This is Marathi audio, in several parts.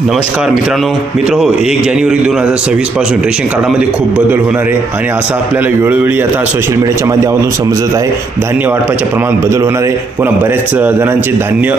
नमस्कार मित्रांनो. मित्र हो एक जानेवारी दोन हजार सव्वीसपासून रेशन कार्डामध्ये खूप बदल होणार आहे आणि असं आपल्याला वेळोवेळी आता सोशल मीडियाच्या माध्यमातून समजत आहे. धान्य वाटपाच्या प्रमाणात बदल होणार आहे. पुन्हा बऱ्याच जणांचे धान्य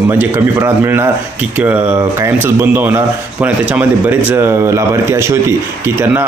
म्हणजे कमी प्रमाणात मिळणार की क- कायमचंच बंद होणार. पुन्हा त्याच्यामध्ये बरेच लाभार्थी असे होते की त्यांना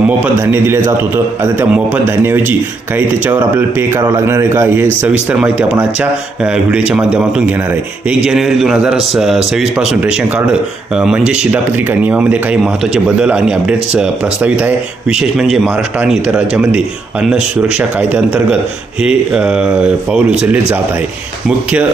मोफत धान्य दिलं जात होतं. आता त्या मोफत धान्याऐवजी काही त्याच्यावर आपल्याला पे करावं लागणार आहे का हे सविस्तर माहिती आपण आजच्या व्हिडिओच्या माध्यमातून घेणार आहे. एक जानेवारी दोन हजार सव्वीसपासून रेशन कार्ड म्हणजे शिधापत्रिका नियमामध्ये काही महत्त्वाचे बदल आणि अपडेट्स प्रस्तावित आहे. विशेष म्हणजे महाराष्ट्र आणि इतर राज्यामध्ये अन्न सुरक्षा कायद्याअंतर्गत हे पाऊल उचलले जात आहे. मुख्य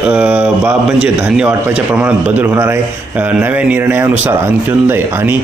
बाब म्हणजे धान्य वाटपाच्या प्रमाणात बदल होणार आहे. नव्या निर्णयानुसार अंत्योदय आणि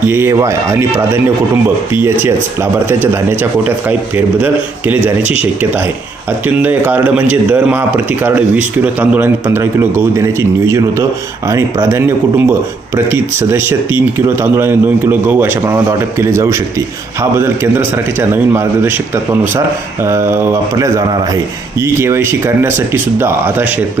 ए ए वाय आणि प्राधान्य कुटुंब पी एच एच लाभार्थ्यांच्या धान्याच्या कोट्यात काही फेरबदल केले जाण्याची शक्यता आहे. अत्युन्नय कार्ड म्हणजे दरमहा प्रति कार्ड वीस किलो तांदूळ आणि पंधरा किलो गहू देण्याचे नियोजन होतं. आणि प्राधान्य कुटुंब प्रति सदस्य तीन किलो तांदूळ आणि दोन किलो गहू अशा प्रमाणात वाटप केले जाऊ शकते. हा बदल केंद्र सरकारच्या नवीन मार्गदर्शक तत्वानुसार वापरल्या वापरला जाणार आहे. ई के वाय सी करण्यासाठी सुद्धा आता शेत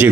जे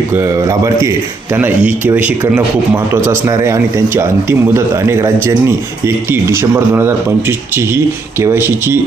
लाभार्थी आहे त्यांना ई के वाय सी करणं खूप महत्त्वाचं असणार आहे आणि त्यांची अंतिम मुदत अनेक राज्यांनी एकतीस डिसेंबर दोन हजार पंचवीसची ही के वाय सीची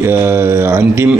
अंतिम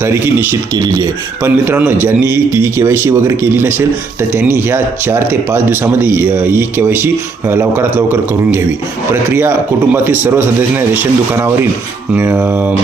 तारीखी निश्चित केलेली आहे. पण मित्रांनो ज्यांनी ही ई के वाय सी वगैरे केली नसेल तर त्यांनी ह्या चार ते पाच दिवसामध्ये ई के वाय सी लवकरात लवकर करून घ्यावी. प्रक्रिया कुटुंबातील सर्व सदस्यांना रेशन दुकानावरील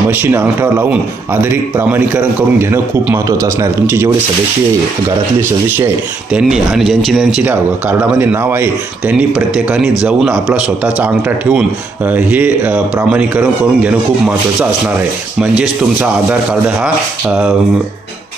मशीन अंगठावर लावून आधारित प्रामाणीकरण करून घेणं खूप महत्त्वाचं असणार आहे. तुमचे जेवढे सदस्य आहे घरातले सदस्य आहे त्यांनी आणि ज्यांचे त्यांचे त्या कार्डामध्ये नाव आहे त्यांनी प्रत्येकाने जाऊन आपला स्वतःचा अंगठा ठेवून हे प्रामाणीकरण करून घेणं खूप महत्त्वाचं असणार आहे. म्हणजेच तुमचा आधार कार्ड हा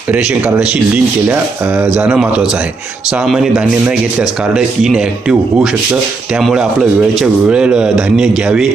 रेशन कार्डाशी लिंक केल्या जाणं महत्त्वाचं आहे. सहा महिने धान्य न घेतल्यास कार्ड इनॲक्टिव्ह होऊ शकतं. त्यामुळे आपलं वेळच्या वेळ धान्य घ्यावे.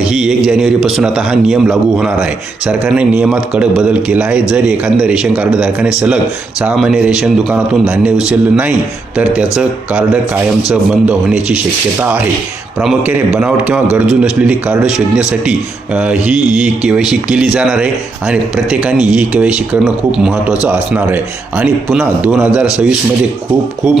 ही एक जानेवारीपासून आता हा नियम लागू होणार आहे. सरकारने नियमात कडक बदल केला आहे. जर एखादं रेशन कार्ड धारकाने सलग सहा महिने रेशन दुकानातून धान्य उचललं नाही तर त्याचं कार्ड कायमचं बंद होण्याची शक्यता आहे. प्रामुख्याने बनावट किंवा गरजू नसलेली कार्ड शोधण्यासाठी ही ई के वाय सी केली जाणार आहे आणि प्रत्येकाने ई के वाय सी करणं खूप महत्त्वाचं असणार आहे. आणि पुन्हा दोन हजार सव्वीसमध्ये खूप खूप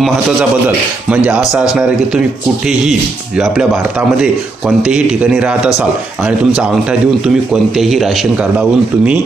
महत्त्वाचा बदल म्हणजे असा असणार आहे की तुम्ही कुठेही आपल्या भारतामध्ये कोणत्याही ठिकाणी राहत असाल आणि तुमचा अंगठा देऊन तुम्ही कोणत्याही राशन कार्डावरून तुम्ही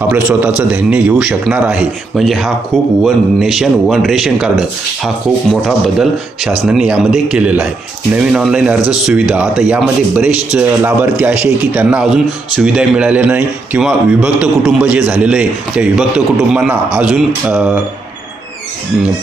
आपलं स्वतःचं धान्य घेऊ शकणार आहे. म्हणजे हा खूप one nation one ration card हा खूप मोठा बदल शासनाने यामध्ये केलेला आहे. नवीन ऑनलाईन अर्ज सुविधा आता यामध्ये बरेच लाभार्थी असे आहे की त्यांना अजून सुविधा मिळाल्या नाही किंवा विभक्त कुटुंब जे झालेलं आहे त्या विभक्त कुटुंबांना अजून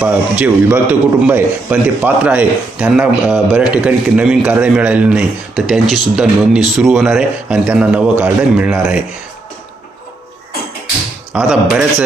पा जे विभक्त कुटुंब आहे पण ते पात्र आहे त्यांना बऱ्याच ठिकाणी नवीन कार्ड मिळालेले नाही तर त्यांचीसुद्धा नोंदणी सुरू होणार आहे आणि त्यांना नवं कार्ड मिळणार आहे. आता बऱ्याच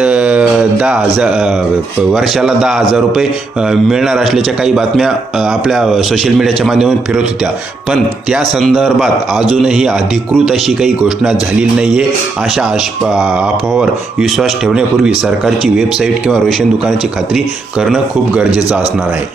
दहा हजार वर्षाला दहा हजार रुपये मिळणार असल्याच्या काही बातम्या आपल्या सोशल मीडियाच्या माध्यमातून फिरत होत्या. पण त्या संदर्भात अजूनही अधिकृत अशी काही घोषणा झालेली नाही आहे अशा आश अफवावर विश्वास ठेवण्यापूर्वी सरकारची वेबसाईट किंवा रोशन दुकानाची खात्री करणं खूप गरजेचं असणार आहे.